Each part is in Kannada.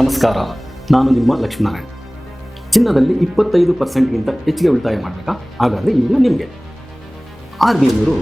ನಮಸ್ಕಾರ, ನಾನು ನಿಮ್ಮ ಲಕ್ಷ್ಮೀನಾರಾಯಣ್. ಚಿನ್ನದಲ್ಲಿ ಇಪ್ಪತ್ತೈದು ಪರ್ಸೆಂಟ್ಗಿಂತ ಹೆಚ್ಚಿಗೆ ಉಳಿತಾಯ ಮಾಡಬೇಕಾ? ಹಾಗಾದರೆ ಈಗ ನಿಮಗೆ. ಆರ್ ಬಿ ಐನವರು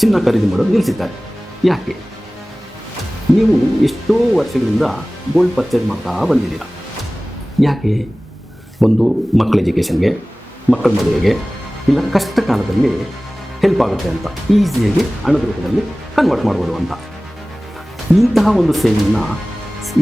ಚಿನ್ನ ಖರೀದಿ ಮಾಡೋದು ನಿಲ್ಲಿಸಿದ್ದಾರೆ. ಯಾಕೆ? ನೀವು ಎಷ್ಟೋ ವರ್ಷಗಳಿಂದ ಗೋಲ್ಡ್ ಪರ್ಚೇಸ್ ಮಾಡ್ತಾ ಬಂದಿದ್ದೀರಾ. ಯಾಕೆ? ಒಂದು ಮಕ್ಕಳ ಎಜುಕೇಷನ್ಗೆ ಮಕ್ಕಳ ಮದುವೆಗೆ, ಇಲ್ಲ ಕಷ್ಟ ಕಾಲದಲ್ಲಿ ಹೆಲ್ಪ್ ಆಗುತ್ತೆ ಅಂತ ಈಸಿಯಾಗಿ ಹಣದ ರೂಪದಲ್ಲಿ ಕನ್ವರ್ಟ್ ಮಾಡ್ಬೋದು ಅಂತ. ಇಂತಹ ಒಂದು ಸೇವಿಂಗ್ನ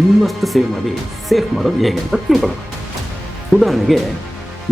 ಇನ್ನಷ್ಟು ಸೇವ್ ಮಾಡಿ ಸೇಫ್ ಮಾಡೋದು ಹೇಗೆ ಅಂತ ತಿಳ್ಕೊಳ್ಳೋಣ. ಉದಾಹರಣೆಗೆ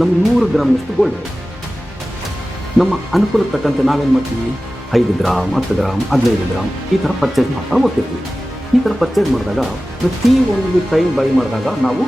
ನಮ್ಮ ನೂರು ಗ್ರಾಮ್ನಷ್ಟು ಗೋಲ್ಡ್ ನಮ್ಮ ಅನುಕೂಲಕ್ಕೆ ತಕ್ಕಂತೆ ನಾವೇನು ಮಾಡ್ತೀವಿ? ಐದು ಗ್ರಾಮ್ ಹತ್ತು ಗ್ರಾಮ್ ಹದಿನೈದು ಗ್ರಾಮ್ ಈ ಥರ ಪರ್ಚೇಸ್ ಮಾಡ್ತಾ ಹೋಗ್ತಿರ್ತೀವಿ. ಈ ಥರ ಪರ್ಚೇಸ್ ಮಾಡಿದಾಗ ಪ್ರತಿ ಒಂದು ಟೈಮ್ ಬೈ ಮಾಡಿದಾಗ ನಾವು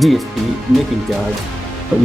G S T making charge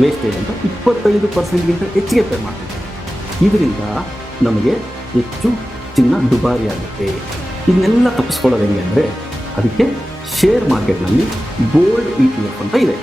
wastage ಅಂತ ಇಪ್ಪತ್ತೈದು ಪರ್ಸೆಂಟ್ಗಿಂತ ಹೆಚ್ಚಿಗೆ ಪೇ ಮಾಡ್ತೀವಿ. ಇದರಿಂದ ನಮಗೆ ಹೆಚ್ಚು ಚಿನ್ನ ದುಬಾರಿ ಆಗುತ್ತೆ ಇದನ್ನೆಲ್ಲ ತಪ್ಪಿಸ್ಕೊಳ್ಳೋದು ಹೆಂಗೆ ಅಂದರೆ ಅದಕ್ಕೆ ಶೇರ್ ಮಾರ್ಕೆಟ್ನಲ್ಲಿ ಗೋಲ್ಡ್ ಇ ಟಿ ಎಫ್ ಅಂತ ಇದೆ.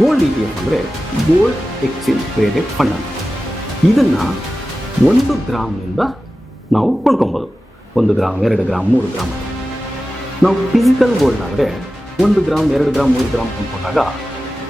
ಗೋಲ್ಡ್ ಇ ಟಿ ಎಫ್ ಅಂದರೆ ಗೋಲ್ಡ್ ಎಕ್ಸ್ಚೇಂಜ್ ಟ್ರೇಡೆಡ್ ಫಂಡ್ ಅಂತ. ಇದನ್ನು ಒಂದು ಗ್ರಾಮ್ನಿಂದ ನಾವು ಕೊಂಡ್ಕೊಬೋದು. ಒಂದು ಗ್ರಾಮ್ ಎರಡು ಗ್ರಾಮ್ ಮೂರು ಗ್ರಾಮ್. ನಾವು ಫಿಸಿಕಲ್ ಗೋಲ್ಡ್ ಆದರೆ ಒಂದು ಗ್ರಾಮ್ ಎರಡು ಗ್ರಾಮ್ ಮೂರು ಗ್ರಾಮ್ ಕೊಂಡ್ಕೊಂಡಾಗ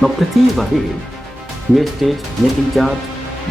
ನಾವು ಪ್ರತಿ ಬಾರಿ wastage making charge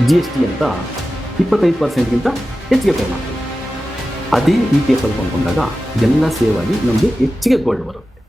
G S T ಅಂತ ಇಪ್ಪತ್ತೈದು ಪರ್ಸೆಂಟ್ಗಿಂತ ಹೆಚ್ಚಿಗೆ ಪೇ ಮಾಡ್ತೀವಿ. ಅದೇ ಇ ಟಿ ಅಲ್ಲಿ ಕೊಂಡ್ಕೊಂಡಾಗ ಎಲ್ಲ ಸೇವ್ ಆಗಿ ನಮಗೆ ಹೆಚ್ಚಿಗೆ ಗೋಲ್ಡ್ ಬರುತ್ತೆ.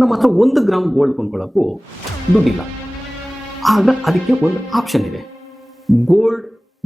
ನಮ್ಮ ಹತ್ರ ಒಂದು ಗ್ರಾಮ್ ಗೋಲ್ಡ್ ಕೊಂಡ್ಕೊಳ್ಳೋಕ್ಕೂ ದುಡ್ಡಿಲ್ಲ. ಆಗ ಅದಕ್ಕೆ ಒಂದು ಆಪ್ಷನ್ ಇದೆ. ಗೋಲ್ಡ್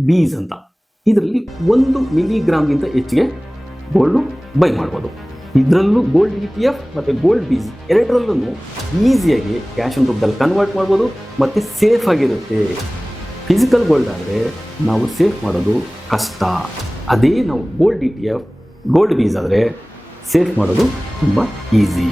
ಬೀಸ್ ಅಂತ. ಇದರಲ್ಲಿ ಒಂದು ಮಿಲಿಗ್ರಾಮ್ಗಿಂತ ಹೆಚ್ಚಿಗೆ ಗೋಲ್ಡ್ ಬೈ ಮಾಡ್ಬೋದು. ಇದರಲ್ಲೂ ಗೋಲ್ಡ್ ಇ ಟಿ ಎಫ್ ಮತ್ತು ಗೋಲ್ಡ್ ಬೀಸ್ ಎರಡರಲ್ಲೂ ಈಸಿಯಾಗಿ ಕ್ಯಾಶ್ ಆನ್ ರೂಪದಲ್ಲಿ ಕನ್ವರ್ಟ್ ಮಾಡ್ಬೋದು, ಮತ್ತು ಸೇಫ್ ಆಗಿರುತ್ತೆ. ಫಿಸಿಕಲ್ ಗೋಲ್ಡ್ ಆದರೆ ನಾವು ಸೇಫ್ ಮಾಡೋದು ಕಷ್ಟ. ಅದೇ ನಾವು ಗೋಲ್ಡ್ ಇ ಗೋಲ್ಡ್ ಬೀಸ್ ಆದರೆ ಸೇಫ್ ಮಾಡೋದು ತುಂಬ ಈಸಿ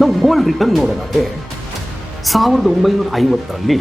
ನಾವು ಗೋಲ್ಡ್ ರಿಟರ್ನ್ ನೋಡೋದಾದರೆ ಸಾವಿರದ ಒಂಬೈನೂರ ಐವತ್ತರಲ್ಲಿ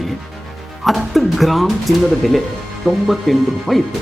ಹತ್ತು ಗ್ರಾಮ್ ಚಿನ್ನದ ಬೆಲೆ ತೊಂಬತ್ತೆಂಟು ರೂಪಾಯಿ ಇತ್ತು.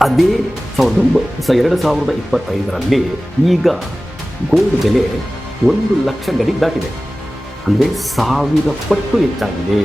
ಅದೇ ಸಾವಿರದ ಒಂಬ ಎರಡು ಸಾವಿರದ ಇಪ್ಪತ್ತೈದರಲ್ಲಿ ಈಗ ಗೋಲ್ಡ್ ಬೆಲೆ ಒಂದು ಲಕ್ಷ ಗಡಿ ದಾಟಿದೆ. ಅಂದರೆ ಸಾವಿರ ಪಟ್ಟು ಹೆಚ್ಚಾಗಿದೆ.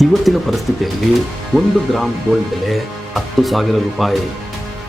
ಇವತ್ತಿನ ಪರಿಸ್ಥಿತಿಯಲ್ಲಿ ಒಂದು ಗ್ರಾಮ್ ಗೋಲ್ಡ್ ಬೆಲೆ ಹತ್ತು ಸಾವಿರ ರೂಪಾಯಿ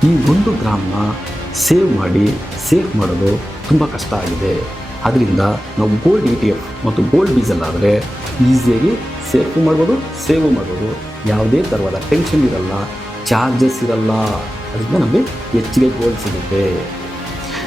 ಈ ಒಂದು ಗ್ರಾಮ್ನ ಸೇವ್ ಮಾಡಿ ಸೇಫ್ ಮಾಡೋದು ತುಂಬ ಕಷ್ಟ ಆಗಿದೆ. ಅದರಿಂದ ನಾವು ಗೋಲ್ಡ್ ಇ ಟಿ ಎಫ್ ಮತ್ತು ಗೋಲ್ಡ್ ಬೀಸಲ್ ಆದರೆ ಈಸಿಯಾಗಿ ಸೇಫು ಮಾಡ್ಬೋದು, ಸೇವು ಮಾಡ್ಬೋದು. ಯಾವುದೇ ಥರವಾದ ಟೆನ್ಷನ್ ಇರಲ್ಲ ಚಾರ್ಜಸ್ ಇರಲ್ಲ. ಅದರಿಂದ ನಮಗೆ ಹೆಚ್ಚಿಗೆ ಗೋಲ್ಡ್ ಸಿಗುತ್ತೆ.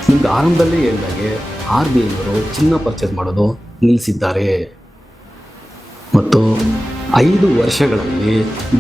ನಿಮ್ಗೆ ಆರಂಭದಲ್ಲೇ ಹೇಳಿದಾಗೆ ಆರ್ ಬಿ ಐನವರು ಚಿನ್ನ ಪರ್ಚೇಸ್ ಮಾಡೋದು ನಿಲ್ಲಿಸಿದ್ದಾರೆ. ಮತ್ತು ಐದು ವರ್ಷಗಳಲ್ಲಿ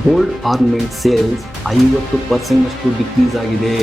ಗೋಲ್ಡ್ ಆರ್ನಮೆಂಟ್ ಸೇಲ್ಸ್ ಐವತ್ತು ಪರ್ಸೆಂಟಷ್ಟು ಡಿಕ್ರೀಸ್ ಆಗಿದೆ.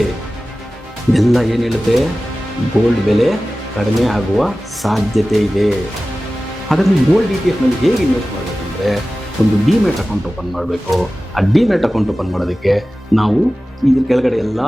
ಎಲ್ಲ ಏನು ಹೇಳುತ್ತೆ? ಗೋಲ್ಡ್ ಬೆಲೆ ಕಡಿಮೆ ಆಗುವ ಸಾಧ್ಯತೆ ಇದೆ. ಹಾಗಾದರೆ ಗೋಲ್ಡ್ ಇ ಟಿ ಎಫ್ನಲ್ಲಿ ಹೇಗೆ ಇನ್ವೆಸ್ಟ್ ಮಾಡಬೇಕಂದ್ರೆ ಒಂದು ಡಿಮೆಟ್ ಅಕೌಂಟ್ ಓಪನ್ ಮಾಡಬೇಕು. ಆ ಡಿಮೆಟ್ ಅಕೌಂಟ್ ಓಪನ್ ಮಾಡೋದಕ್ಕೆ ನಾವು ಇದ್ರ ಕೆಳಗಡೆ ಎಲ್ಲ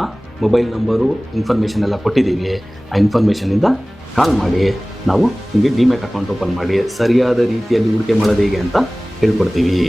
ಮೊಬೈಲ್ ನಂಬರು, ಇನ್ಫಾರ್ಮೇಷನ್ ಎಲ್ಲ ಕೊಟ್ಟಿದ್ದೀವಿ. ಆ ಇನ್ಫಾರ್ಮೇಷನಿಂದ ಕಾಲ್ ಮಾಡಿ. ನಾವು ನಿಮಗೆ ಡಿಮ್ಯಾಟ್ ಅಕೌಂಟ್ ಓಪನ್ ಮಾಡಿ ಸರಿಯಾದ ರೀತಿಯಲ್ಲಿ ಹೂಡಿಕೆ ಮಾಡೋದು ಹೇಗೆ ಅಂತ ಹೇಳ್ಕೊಡ್ತೀವಿ.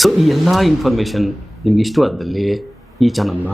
ಸೊ ಈ ಎಲ್ಲ ಇನ್ಫಾರ್ಮೇಷನ್ ನಿಮ್ಗೆ ಇಷ್ಟವಾದಲ್ಲಿ ಈ ಚಾನಲ್ನ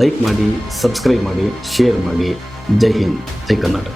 ಲೈಕ್ ಮಾಡಿ ಸಬ್ಸ್ಕ್ರೈಬ್ ಮಾಡಿ ಶೇರ್ ಮಾಡಿ. ಜೈ ಹಿಂದ್, ಜೈ ಕರ್ನಾಟಕ.